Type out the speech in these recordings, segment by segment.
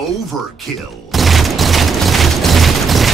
overkill.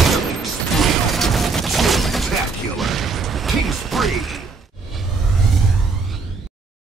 Killing spree. Spectacular. King spree.